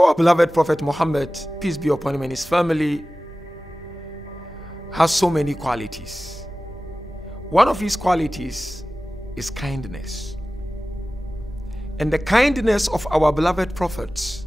Our beloved Prophet Muhammad, peace be upon him and his family, has so many qualities. One of his qualities is kindness. And the kindness of our beloved Prophet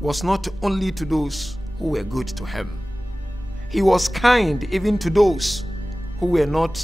was not only to those who were good to him, he was kind even to those who were not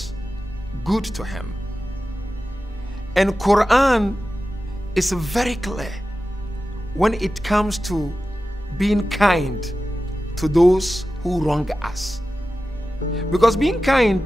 good to him. And Quran is very clear when it comes to being kind to those who wrong us. Because being kind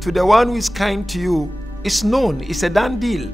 to the one who is kind to you is known, it's a done deal.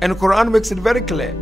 And Quran makes it very clear.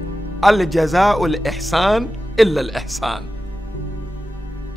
Al jaza'ul ihsan illa al ihsan.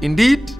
Indeed,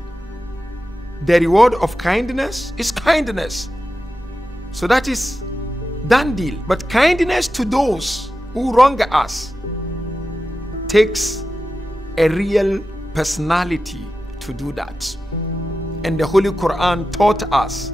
the reward of kindness is kindness. So that is done deal. But kindness to those who wrong us takes a real personality to do that. And the Holy Quran taught us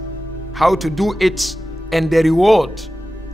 how to do it and the reward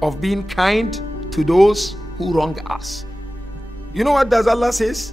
of being kind to those who wrong us. You know what does Allah says?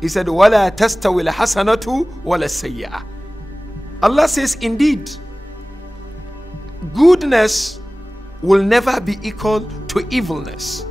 He said, وَلَا تَسْتَوِ الْحَسَنَةُ وَلَا السَّيِّئَةُ Allah says, indeed, goodness will never be equal to evilness.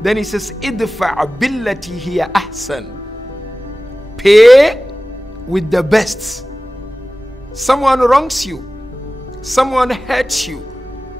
Then he says, idfa billati hiya ahsan. Pay with the best. Someone wrongs you, someone hurts you,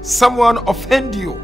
someone offend you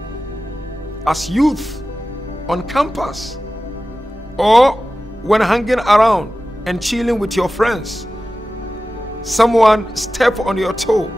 as youth on campus or when hanging around and chilling with your friends. Someone step on your toe.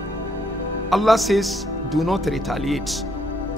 Allah says, do not retaliate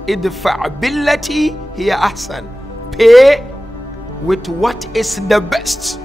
Idfa billati hiya ahsan. Pay with what is the best.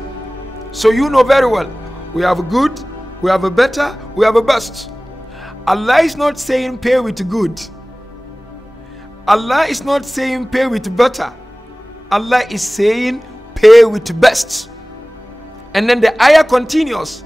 So you know very well, we have a good, we have a better, we have a best. Allah is not saying pay with good. Allah is not saying pay with better. Allah is saying pay with best. And then the ayah continues.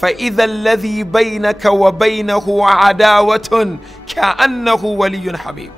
فإذا الذي بينك وبينه عداوة كأنه ولي حميم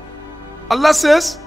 Allah says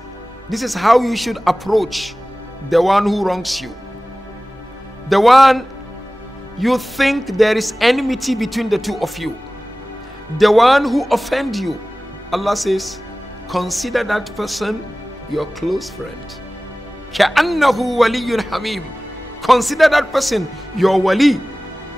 this is how you should approach the one who wrongs you the one you think there is enmity between the two of you the one who offend you Allah says consider that person your close friend كأنه ولي حميم consider that person your wali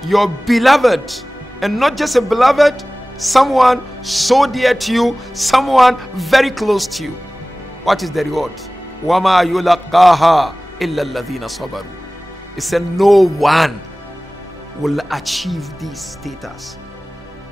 your beloved, and not just a beloved, someone so dear to you, someone very close to you. What is the reward? وَمَا يُلَقَّاهَا إِلَّا الَّذِينَ صَبَرُوا It said no one will achieve this status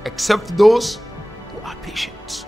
except those who are patient.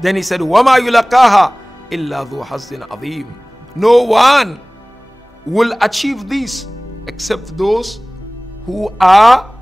Then he said, وَمَا يُلَقَّاهَا إِلَّا ذُو حَظٍ عَظِيمٍ No one will achieve this except those who are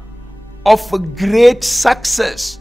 of great success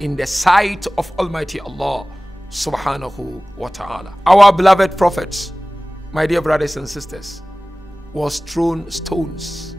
in the sight of Almighty Allah subhanahu wa ta'ala. Our beloved prophets, my dear brothers and sisters, was thrown stones.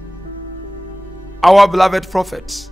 Our beloved prophet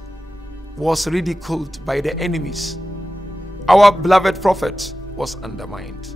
was ridiculed by the enemies. Our beloved prophet was undermined.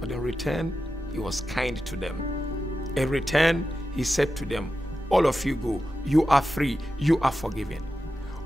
But in return, he was kind to them. In return, he said to them, all of you go. You are free. You are forgiven.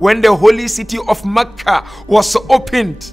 When the holy city of Mecca was opened,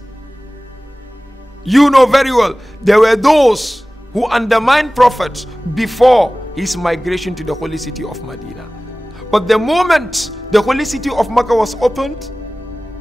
you know very well, there were those who undermined Prophet before his migration to the holy city of Medina. But the moment the holy city of Mecca was opened,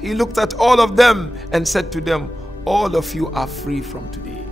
he looked at all of them and said to them, All of you are free from today.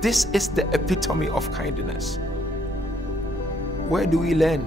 This is the epitome of kindness. Where do we learn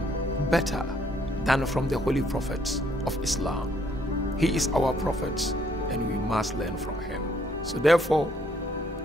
better than from the holy prophets of Islam. He is our prophet and we must learn from him. So therefore,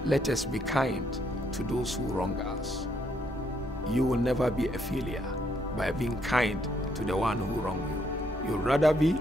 let us be kind to those who wrong us. You will never be a failure by being kind to the one who wrong you. You'll rather be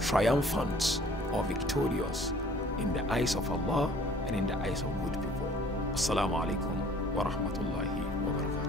triumphant or victorious in the eyes of Allah and in the eyes of good people. Assalamu alaikum wa rahmatullahi wa barakatuh.